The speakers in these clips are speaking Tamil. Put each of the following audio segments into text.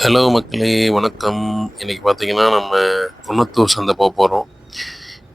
ஹலோ மக்களே வணக்கம். இன்னைக்கு பார்த்தீங்கன்னா நம்ம குன்னத்தூர் சந்தை போக போகிறோம்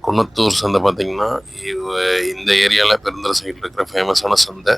குன்னத்தூர் சந்தை பார்த்தீங்கன்னா இந்த ஏரியாவில் பெருந்தர சைடில் இருக்கிற ஃபேமஸான சந்தை.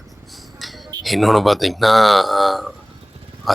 இன்னொன்று பார்த்தீங்கன்னா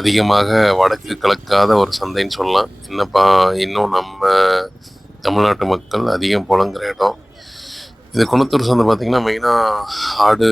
அதிகமாக வடக்கு கலக்காத ஒரு சந்தைன்னு சொல்லலாம். என்னப்பா இன்னும் நம்ம தமிழ்நாட்டு மக்கள் அதிகம் புலங்குற இடம். இது குணத்தூர் சந்தை பார்த்தீங்கன்னா மெயினாக ஆடு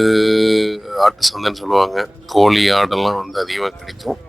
ஆட்டு சந்தைன்னு சொல்லுவாங்க. கோழி ஆடெல்லாம் வந்து அதிகமாக கிடைக்கும்.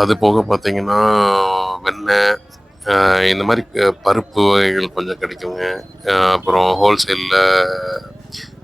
அது போக பார்த்தீங்கன்னா வெண்ணெய் இந்த மாதிரி பருப்பு வகைகள் கொஞ்சம் கிடைக்குங்க. அப்புறம் ஹோல்சேலில்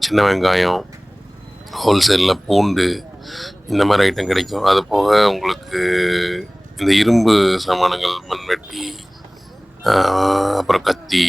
சின்ன வெங்காயம் ஹோல்சேலில் பூண்டு இந்த மாதிரி ஐட்டம் கிடைக்கும். அது போக உங்களுக்கு இந்த இரும்பு சாமானங்கள் மண்வெட்டி அப்புறம் கத்தி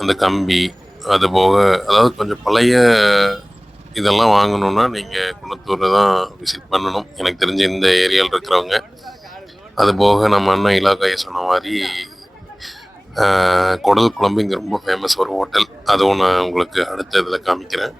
அந்த கம்பி அது போக அதாவது கொஞ்சம் பழைய இதெல்லாம் வாங்கணுன்னா நீங்கள் குணத்தூரை தான் விசிட் பண்ணணும். எனக்கு தெரிஞ்ச இந்த ஏரியாவில் இருக்கிறவங்க. அது போக நம்ம அண்ணன் இலாக்காயை சொன்ன மாதிரி குடல் குழம்பு இங்கே ரொம்ப ஃபேமஸ் ஒரு ஹோட்டல் அதுவும் நான் உங்களுக்கு அடுத்த இதில் காமிக்கிறேன்.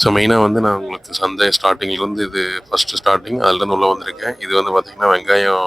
ஸோ மெயினாக வந்து நான் உங்களுக்கு சந்தை ஸ்டார்டிங்லேருந்து இது ஃபஸ்ட்டு ஸ்டார்டிங் அதுலேருந்து உள்ளே வந்திருக்கேன். இது வந்து பார்த்திங்கன்னா வெங்காயம்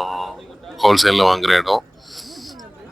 ஹோல்சேலில் வாங்குகிற இடம்.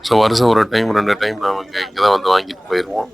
ஸோ வருஷம் ஒரு டைம் ரெண்டு டைம் நான் இங்கே இங்கே தான் வந்து வாங்கிட்டு போயிடுவோம்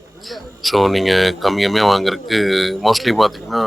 ஸோ நீங்கள் கம்மி கம்மியாக வாங்குறதுக்கு மோஸ்ட்லி பார்த்தீங்கன்னா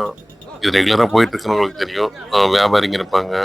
இது ரெகுலராக போயிட்டுருக்குன்னு உங்களுக்கு தெரியும். வியாபாரிங்க இருப்பாங்க.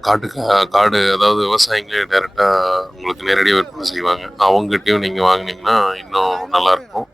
காட்டு கா- காடு அதாவது விவசாயிங்களே டைரெக்டாக உங்களுக்கு நேரடியாக விற்பனை செய்வாங்க. அவங்ககிட்டையும் நீங்கள் வாங்குனீங்கன்னா இன்னும் நல்லாயிருக்கும்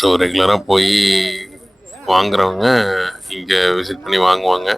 ஸோ ரெகுலராக போய் வாங்குறவங்க இங்கே விசிட் பண்ணி வாங்குவாங்க.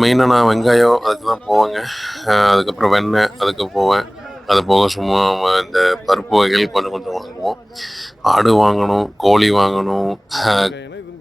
மெயினாக நான் வெங்காயம் அதுக்கு தான் போவேங்க அதுக்கப்புறம் வெண்ணெய் அதுக்கு போவேன். அது போக சும்மா இந்த பருப்பு வகைகள் கொஞ்சம் கொஞ்சம் வாங்குவோம். ஆடு வாங்கணும் கோழி வாங்கணும்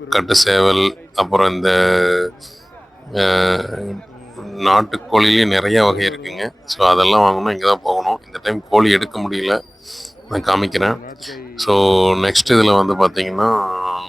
கட்டு சேவல் அப்புறம் இந்த நாட்டுக்கோழிலேயே நிறைய வகை இருக்குங்க. ஸோ அதெல்லாம் வாங்கணும் இங்கே தான் போகணும். இந்த டைம் கோழி எடுக்க முடியல. நான் காமிக்கிறேன். ஸோ நெக்ஸ்ட் இதில் வந்து பார்த்தீங்கன்னா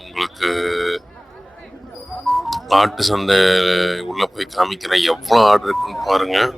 உங்களுக்கு ஆட்டு சந்தை உள்ளே போய் காமிக்கிறேன். எவ்வளோ ஆடு இருக்குன்னு பாருங்கள்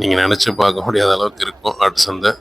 நீங்கள் நினச்சி பார்க்க முடியாத அளவுக்கு இருக்கும் ஆட்டு சந்தை.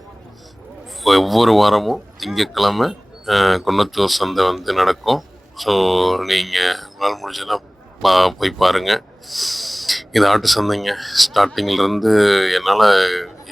ஒவ்வொரு வாரமும் திங்கக்கிழமை குன்னத்தூர் சந்தை வந்து நடக்கும். ஸோ நீங்கள் உங்களால் முடிஞ்சதுன்னா பா போய் பாருங்கள் இது ஆட்டு சந்தைங்க. ஸ்டார்டிங்கிலேருந்து என்னால்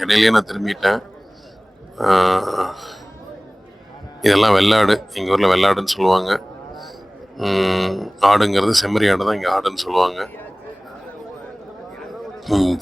இடையிலேயே நான் திரும்பிட்டேன். இதெல்லாம் வெள்ளாடு. எங்கள் ஊரில் வெள்ளாடுன்னு சொல்லுவாங்க. ஆடுங்கிறது செம்மறி ஆடு தான் இங்கே ஆடுன்னு சொல்லுவாங்க.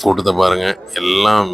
கூட்டத்தை பாருங்க. எல்லாம்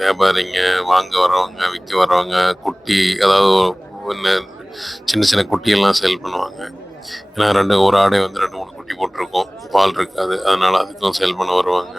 வியாபாரிங்க வாங்க வரவங்க விற்க வரவங்க குட்டி அதாவது சின்ன சின்ன குட்டியெல்லாம் சேல் பண்ணுவாங்க. ஏன்னா ரெண்டு ஒரு ஆடை வந்து ரெண்டு மூணு குட்டி போட்டிருக்கோம். பால் இருக்காது. அதனால அதுக்கும் சேல் பண்ண வருவாங்க.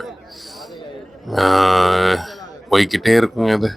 போய்கிட்டே போய்க்கிட்டே இருக்குங்க இது.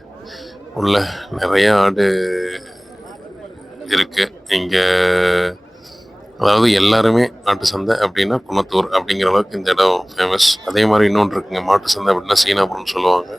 உள்ள நிறைய ஆடு இருக்கு. இங்கே அதாவது எல்லாருமே நாட்டு சந்தை அப்படின்னா குணத்தூர் அப்படிங்கிற அளவுக்கு இந்த இடம் ஃபேமஸ் அதே மாதிரி இன்னொன்று இருக்குங்க. மாட்டு சந்தை அப்படின்னா சீனாபுரம்னு சொல்லுவாங்க.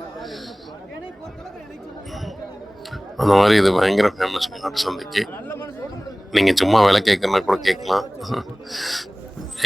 அந்த மாதிரி இது பயங்கர ஃபேமஸ் நாட்டு சந்தைக்கு. நீங்கள் சும்மா விலை கேட்கறனா கூட கேட்கலாம்.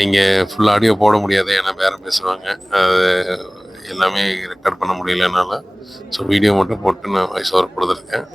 இங்கே ஃபுல் ஆடியோ போட முடியாது ஏன்னா பேரம் பேசுவாங்க. அது எல்லாமே ரெக்கார்ட் பண்ண முடியல என்னால். ஸோ வீடியோ மட்டும் போட்டு நான் வாய்ஸ் ஓவர் கொடுத்துருக்கேன்.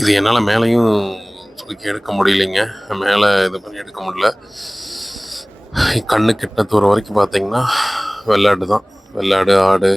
இது என்னால் மேலேயும் தூக்கி எடுக்க முடியலைங்க. மேலே இது பண்ணி எடுக்க முடியல. கண்ணு கிட்ட தூரம் வரைக்கும் பார்த்தீங்கன்னா வெள்ளாடு தான். வெள்ளாடு ஆடு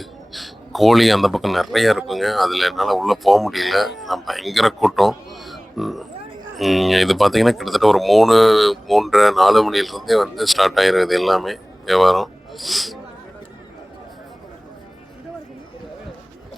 கோழி அந்த பக்கம் நிறையா இருக்குங்க. அதில் என்னால் உள்ளே போக முடியல. நான் பயங்கர கூட்டம். இது பார்த்தீங்கன்னா கிட்டத்தட்ட ஒரு மூணு மூன்றரை நாலு மணிலேருந்தே வந்து ஸ்டார்ட் ஆகிருது எல்லாமே வியாபாரம்.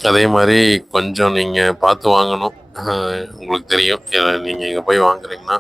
அதே மாதிரி கொஞ்சம் நீங்கள் பார்த்து வாங்கணும். உங்களுக்கு தெரியும். நீங்கள் இங்கே போய் வாங்குறீங்கன்னா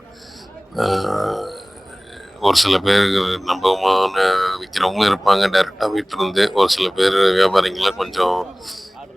ஒரு சில பேர் நம்பகமான விற்கிறவங்களும் இருப்பாங்க. டைரெக்டாக வீட்டிலேருந்து ஒரு சில பேர் வியாபாரிங்களாம் கொஞ்சம்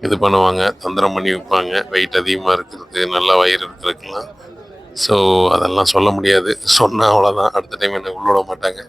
இது பண்ணுவாங்க தந்திரம் பண்ணி விற்பாங்க வெயிட் அதிகமாக இருக்கிறது நல்லா வயிறு இருக்கிறதுக்கெல்லாம். ஸோ அதெல்லாம் சொல்ல முடியாது. சொன்னால் அவ்வளோதான் அடுத்த டைம் என்னை உள்ள விட மாட்டாங்க.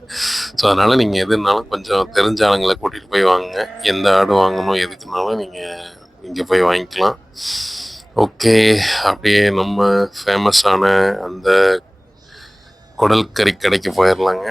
ஸோ அதனால் நீங்கள் எதுனாலும் கொஞ்சம் தெரிஞ்ச ஆளுங்களை கூட்டிகிட்டு போய் வாங்குங்க. எந்த ஆடு வாங்கணும் எதுக்குனாலும் நீங்கள் இங்கே போய் வாங்கிக்கலாம். ஓகே அப்படியே நம்ம ஃபேமஸான அந்த குடல் கறி கடைக்கு போயிடலாங்க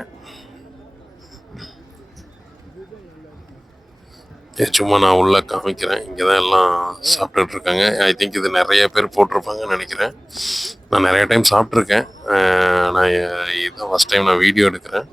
சும்மா நான் உள்ளே காமிக்கிறேன். இங்கே தான் எல்லாம் சாப்பிட்டுட்டு இருக்காங்க ஐ திங்க் இது நிறைய பேர் போட்டிருப்பாங்கன்னு நினைக்கிறேன். நான் நிறைய டைம் சாப்பிட்ருக்கேன் நான் இதுதான் ஃபஸ்ட் டைம் நான் வீடியோ எடுக்கிறேன்.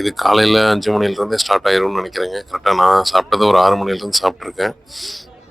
இது காலையில் அஞ்சு மணிலேருந்தே ஸ்டார்ட் ஆயிரும்னு நினைக்கிறேங்க. கரெக்டாக நான் சாப்பிட்டது ஒரு ஆறு மணிலேருந்து சாப்பிட்ருக்கேன்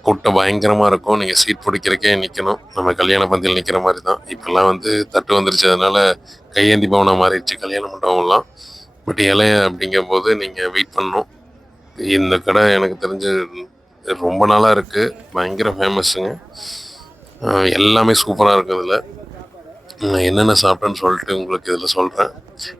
கூட்டம் பயங்கரமாக இருக்கும். நீங்கள் சீட் பிடிக்கிறக்கே நிற்கணும் நம்ம கல்யாண பந்தியில் நிற்கிற மாதிரி தான். இப்போல்லாம் வந்து தட்டு வந்துருச்சு அதனால் கையேந்தி பவனம் மாறிடுச்சு கல்யாண மண்டபம்லாம். பட் இலைய அப்படிங்கும்போது நீங்கள் வெயிட் பண்ணணும். இந்த கடை எனக்கு தெரிஞ்சு ரொம்ப நாளாக இருக்குது பயங்கர ஃபேமஸுங்க எல்லாமே சூப்பராக இருக்குது இதில். நான் என்னென்ன சாப்பிட்டேன்னு சொல்லிட்டு உங்களுக்கு இதில் சொல்கிறேன்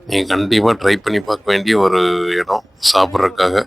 நீங்கள் கண்டிப்பாக ட்ரை பண்ணி பார்க்க வேண்டிய ஒரு இடம் சாப்பிட்றதுக்காக.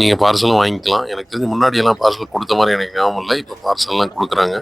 நீங்கள் பார்சலும் வாங்கிக்கலாம். எனக்கு தெரிஞ்சு முன்னாடியெல்லாம் பார்சல் கொடுத்த மாதிரி எனக்கு ஞாபகம் இல்லை. இப்போ பார்சல்லாம் கொடுக்குறாங்க.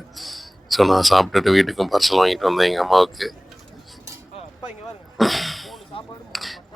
ஸோ நான் சாப்பிட்டுட்டு வீட்டுக்கும் பார்சல் வாங்கிட்டு வந்தேன் எங்கள் அம்மாவுக்கு.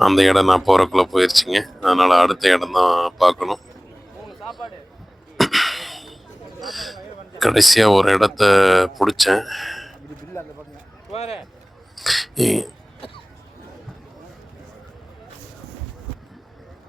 அந்த இடம் நான் போகிறக்குள்ளே போயிடுச்சுங்க அதனால் அடுத்த இடம் தான் பார்க்கணும். கடைசியாக ஒரு இடத்த பிடிச்சேன். அங்கே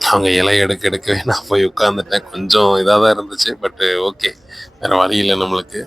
அவங்க இலை எடுக்க எடுக்கவே நான் போய் உட்காந்துட்டேன் கொஞ்சம் இதாக தான் இருந்துச்சு பட்டு ஓகே. வேறு வழி இல்லை நம்மளுக்கு.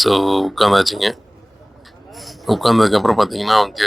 ஸோ உட்காந்தாச்சுங்க. உட்காந்ததுக்கப்புறம் பார்த்தீங்கன்னா அவங்க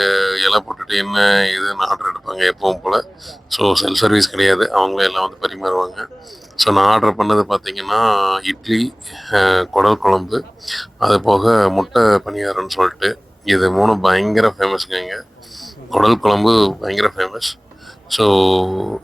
இலை போட்டுட்டு என்ன இதுன்னு ஆர்டர் எடுப்பாங்க எப்பவும் போல். ஸோ செல்ஃப் சர்வீஸ் கிடையாது. அவங்களே எல்லாம் வந்து பரிமாறுவாங்க. ஸோ நான் ஆர்டர் பண்ணது பார்த்தீங்கன்னா இட்லி குடல் குழம்பு. அது போக முட்டை பணியாரம்னு சொல்லிட்டு. இது மூணும் பயங்கர ஃபேமஸ்ங்க இங்கே. குடல் குழம்பு பயங்கர ஃபேமஸ் ஸோ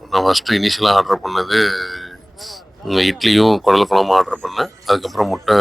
நான் ஃபஸ்ட்டு இனிஷியலாக ஆர்டர் பண்ணது இட்லியும் குடல் குழம்பும் ஆர்டர் பண்ணேன். அதுக்கப்புறம் முட்டை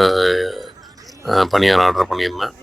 பணியாரம் ஆர்டர் பண்ணியிருந்தேன்.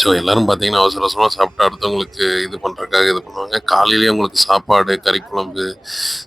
ஸோ எல்லாரும் பார்த்தீங்கன்னா அவசர அவசரமாக சாப்பிட்டு அடுத்தவங்களுக்கு இது பண்ணுறதுக்காக இது பண்ணுவாங்க. காலையிலேயே உங்களுக்கு சாப்பாடு கறி குழம்பு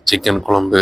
சிக்கன் குழம்பு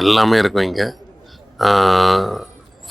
எல்லாமே இருக்கும் இங்கே.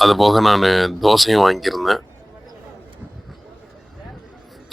அது போக நான் தோசையும் வாங்கியிருந்தேன்.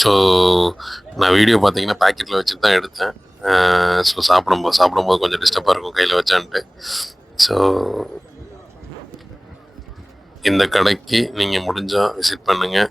ஸோ நான் வீடியோ பார்த்தீங்கன்னா பேக்கெட்டில் வச்சுட்டு தான் எடுத்தேன். ஸோ சாப்பிடும்போது சாப்பிடும்போது கொஞ்சம் டிஸ்டர்பாக இருக்கும் கையில் வச்சான்ட்டு. ஸோ இந்த கடைக்கு நீங்கள் முடிஞ்சால் விசிட் பண்ணுங்கள்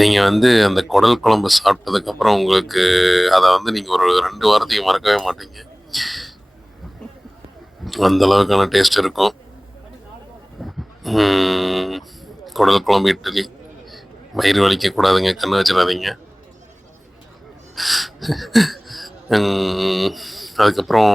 நீங்கள் வந்து அந்த குடல் குழம்பு சாப்பிட்டதுக்கப்புறம் உங்களுக்கு அதை வந்து நீங்கள் ஒரு ரெண்டு வாரத்துக்கு மறக்கவே மாட்டீங்க. அந்த அளவுக்கான டேஸ்ட் இருக்கும். குடல் குழம்பு இட்லி. வயிறு வலிக்க கூடாதுங்க கண்ணு வச்சிடாதீங்க. அதுக்கப்புறம்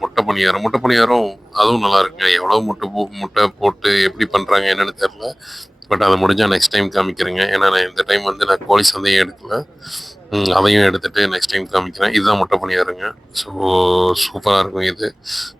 முட்டை பணியாரம். முட்டை பணியாரம் அதுவும் நல்லா இருக்குங்க. எவ்வளோ முட்டை போ முட்டை போட்டு எப்படி பண்ணுறாங்க என்னன்னு தெரில பட் அதை முடிஞ்சால் நெக்ஸ்ட் டைம் காமிக்கிறேங்க. ஏன்னா நான் இந்த டைம் வந்து நான் கோழி சந்தையும் எடுக்கல. அதையும் எடுத்துட்டு நெக்ஸ்ட் டைம் காமிக்கிறேன். இதுதான் முட்டை பணியாருங்க. ஸோ சூப்பராக இருக்கும் இது.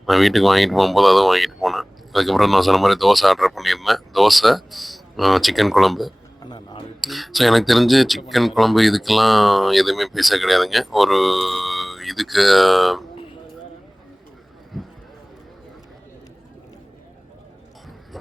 நான் வீட்டுக்கு வாங்கிட்டு போகும்போது அதுவும் வாங்கிட்டு போனேன். அதுக்கப்புறம் நான் சொன்ன மாதிரி தோசை ஆர்டர் பண்ணியிருந்தேன். தோசை சிக்கன் குழம்பு. ஸோ எனக்கு தெரிஞ்சு சிக்கன் குழம்பு இதுக்கெல்லாம் எதுவுமே பேச கிடையாதுங்க. ஒரு இதுக்கு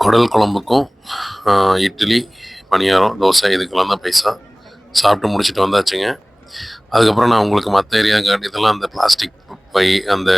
குடல் குழம்புக்கும் இட்லி பணியாரம் தோசை இதுக்கெல்லாம் தான் பைசா. சாப்பிட்டு முடிச்சுட்டு வந்தாச்சுங்க. அதுக்கப்புறம் நான் உங்களுக்கு மற்ற ஏரியா காட்டி இதெல்லாம் அந்த பிளாஸ்டிக் பை அந்த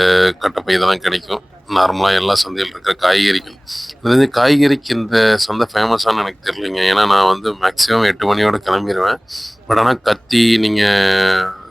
கட்டப்பை இதெல்லாம் கிடைக்கும். நார்மலாக எல்லா சந்தையில் இருக்கிற காய்கறிகள். இது வந்து காய்கறிக்கு இந்த சந்தை ஃபேமஸானு எனக்கு தெரியலைங்க. ஏன்னா நான் வந்து மேக்ஸிமம் எட்டு மணியோட கிளம்பிடுவேன் பட் ஆனால் கத்தி நீங்கள்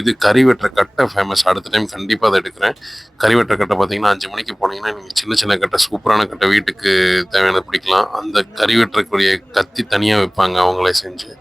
இது கறி வெட்டுற கட்டை ஃபேமஸ் அடுத்த டைம் கண்டிப்பாக அதை எடுக்கிறேன். கறி வெட்டுற கட்டை பார்த்தீங்கன்னா அஞ்சு மணிக்கு போனீங்கன்னா நீங்கள் சின்ன சின்ன கட்டை சூப்பரான கட்டை வீட்டுக்கு தேவையானது பிடிக்கலாம். அந்த கறி வெட்டுறக்கூடிய கத்தி தனியாக வைப்பாங்க அவங்களே செஞ்சு.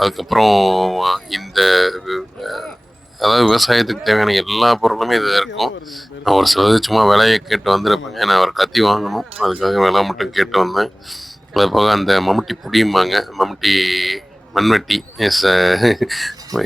அதுக்கப்புறம் இந்த அதாவது விவசாயத்துக்கு தேவையான எல்லா பொருளுமே இது இருக்கும். நான் ஒரு சிலது சும்மா விலையை கேட்டு வந்திருப்பேங்க. நான் ஒரு கத்தி வாங்கணும். அதுக்காக விலை மட்டும் கேட்டு வந்தேன். அது போக அந்த மம்முட்டி புடியும்பாங்க. மம்முட்டி மண்வெட்டி. எஸ்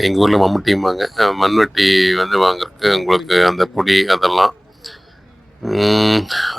எங்கள் ஊரில் மம்முட்டிம்பாங்க. மண்வெட்டி வந்து வாங்குறதுக்கு உங்களுக்கு அந்த பொடி அதெல்லாம்.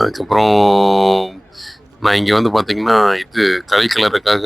அதுக்கப்புறம் நான் இங்கே வந்து பார்த்தீங்கன்னா இது களி கலருக்காக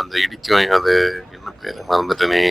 அந்த இடிக்கு வாங்கி அது என்ன பேர் மறந்துட்டேனே.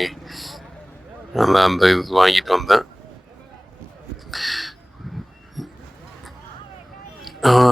அந்த அந்த இது வாங்கிட்டு வந்தேன்.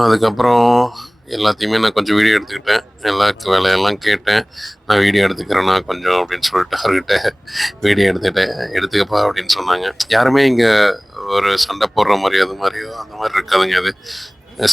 அதுக்கப்புறம் எல்லாத்தையுமே நான் கொஞ்சம் வீடியோ எடுத்துக்கிட்டேன். எல்லாருக்கு வேலையெல்லாம் கேட்டேன். நான் வீடியோ எடுத்துக்கிறேன்னா கொஞ்சம் அப்படின்னு சொல்லிட்டு அவர்கிட்ட வீடியோ எடுத்துக்கிட்டேன். எடுத்துக்கப்பா அப்படின்னு சொன்னாங்க. யாருமே இங்கே ஒரு சண்டை போடுற மாதிரி அது மாதிரியோ அந்த மாதிரி இருக்காதுங்க. அது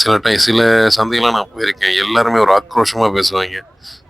சில டைம் சில சந்தையெல்லாம் நான் போயிருக்கேன். எல்லாருமே ஒரு ஆக்ரோஷமாக பேசுவாங்க.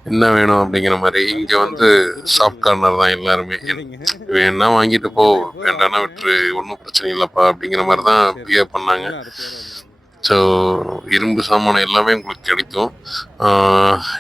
என்ன வேணும் அப்படிங்கிற மாதிரி. இங்கே வந்து சாஃப்ட் கார்னர் தான் எல்லாருமே. வேணா வாங்கிட்டு போ வேண்டாம்னா விட்டுரு. ஒன்றும் பிரச்சனை இல்லைப்பா அப்படிங்கிற மாதிரி தான் பிஹேவ் பண்ணாங்க. ஸோ இரும்பு சாமானம் எல்லாமே உங்களுக்கு கிடைக்கும்.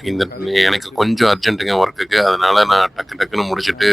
இந்த எனக்கு கொஞ்சம் அர்ஜென்ட்டுங்க ஒர்க்குக்கு அதனால் நான் டக்கு டக்குன்னு முடிச்சுட்டு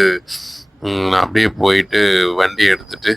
நான் அப்படியே போயிட்டு வண்டி எடுத்துட்டு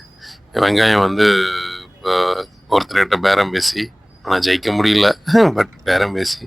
வெங்காயம் வந்து இப்போ ஒருத்தர்கிட்ட பேரம் பேசி ஆனால் ஜெயிக்க முடியல பட் பேரம் பேசி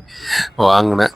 வாங்கினேன்.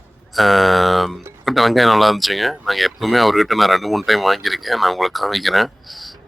கிட்ட வெங்காயம் நல்லா இருந்துச்சுங்க. நாங்கள் எப்பவுமே அவர்கிட்ட நான் ரெண்டு மூணு டைம் வாங்கியிருக்கேன். நான் உங்களுக்கு காமிக்கிறேன்.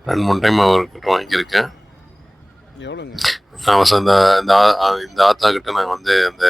ரெண்டு மூணு டைம் அவர்கிட்ட வாங்கியிருக்கேன். எவ்வளோங்க? நான் இந்த இந்த இந்த ஆத்தா கிட்ட நான் வந்து அந்த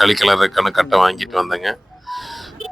களி கலருக்கான கட்டை வாங்கிட்டு வந்தேங்க.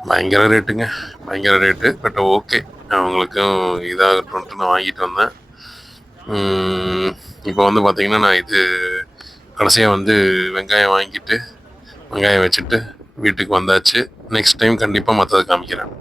பயங்கர ரேட்டுங்க பயங்கர ரேட்டு பட் ஓகே அவங்களுக்கும் இதாகட்டும்ட்டு நான் வாங்கிட்டு வந்தேன். இப்போ வந்து பார்த்தீங்கன்னா நான் இது கடைசியாக வந்து வெங்காயம் வாங்கிட்டு வெங்காயம் வச்சுட்டு வீட்டுக்கு வந்தாச்சு. நெக்ஸ்ட் டைம் கண்டிப்பாக மற்றதை காமிக்கிறேன்.